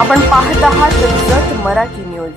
आपण पाहत आहात जत मराठी न्यूज.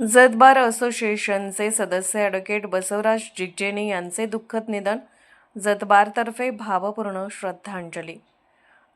जत बार असोसिएशनचे सदस्य ॲडव्होकेट बसवराज जिगजेनी यांचे दुःखद निधन जत बारतर्फे भावपूर्ण श्रद्धांजली.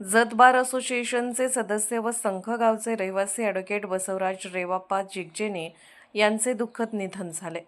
जत बार असोसिएशनचे सदस्य व संख गावचे रहिवासी ॲडव्होकेट बसवराज रेवाप्पा जिगजेने यांचे दुःखद निधन झाले.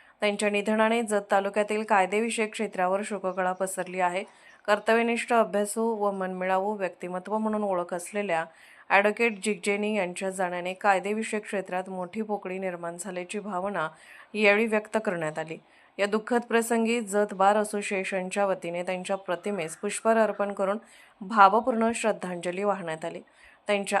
त्यांच्या निधनाने जत तालुक्यातील कायदेविषयक क्षेत्रावर शोककळा पसरली आहे. कर्तव्यनिष्ठ अभ्यासू व मनमिळावू व्यक्तिमत्व म्हणून ओळख असलेल्या ॲडव्होकेट जिगजेनी यांच्या जाण्याने कायदेविषयक क्षेत्रात मोठी पोकळी निर्माण झाल्याची भावना यावेळी व्यक्त करण्यात आली. या दुःखद प्रसंगी जत बार असोसिएशनच्या वतीने त्यांच्या प्रतिमेस पुष्पहार अर्पण करून भावपूर्ण श्रद्धांजली वाहण्यात आली. त्यांच्या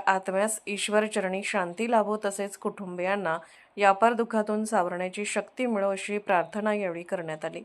आत्म्यास ईश्वरचरणी शांती लाभो तसेच कुटुंबियांना यापार दुःखातून सावरण्याची शक्ती मिळो अशी प्रार्थना यावेळी करण्यात आली.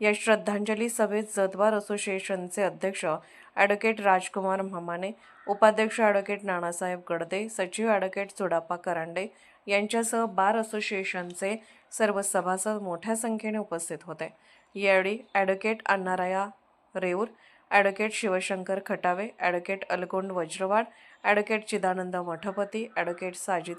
या श्रद्धांजली सभेत जतवार असोसिएशनचे अध्यक्ष ॲडव्होकेट राजकुमार म्हामाने उपाध्यक्ष ॲडव्होकेट नानासाहेब गडदे सचिव ॲडव्होकेट चुडाप्पा करांडे यांच्यासह बार असोसिएशनचे सर्व सभासद मोठ्या संख्येने उपस्थित होते. यावेळी advocate Annaraya Reur advocate Shivshankar Khatawe advocate Algond Vajrawad advocate Chidanand Mathpati advocate Sajid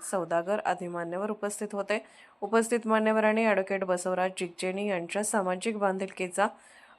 Saudagar आदी मान्यवर उपस्थित होते. उपस्थित मान्यवरांनी ॲडव्होकेट बसवराज जिगजेनी यांच्या सामाजिक बांधिलकीचा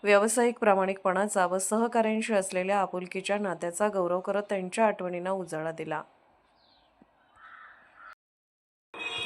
व्यावसायिक प्रामाणिकपणाचा व सहकाऱ्यांशी असलेल्या आपुलकीच्या नात्याचा गौरव करत त्यांच्या आठवणींना उजाळा दिला.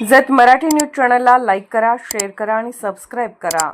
जत मराठी न्यूज चॅनलला लाईक करा शेअर करा आणि सबस्क्राईब करा.